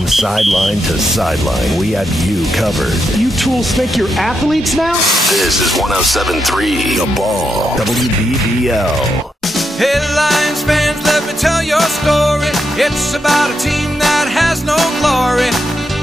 From sideline to sideline, we have you covered. You tools think you're athletes now? This is 1073 The Ball, WBBL. Hey, Lions fans, let me tell your story. It's about a team that has no glory.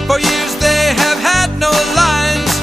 For years they have had no lines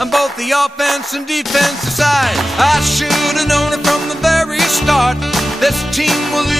on both the offense and defensive side. I should have known it from the very start. This team will leave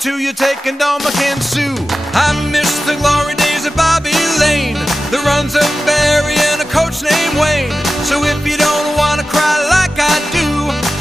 two, you're taking Don McKenzie. I miss the glory days of Bobby Layne, the runs of Barry and a coach named Wayne. So if you don't wanna cry like I do,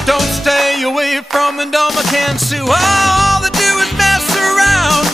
don't stay away from Don McKenzie. All they do is mess around.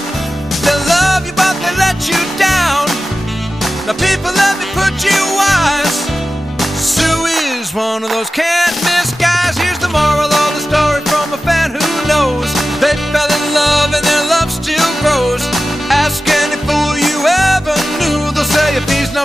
They love you, but they let you down. Now, people, let me put you wise. Suh is one of those can't miss guys. Here's the moral of the story from a fan who knows they fell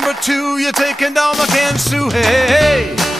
number two, you're taking Don McKenzie. Hey, hey, hey.